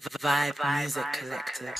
Vibe Music Collective.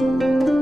Música